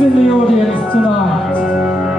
in the audience tonight.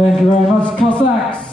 Thank you very much, Cossacks.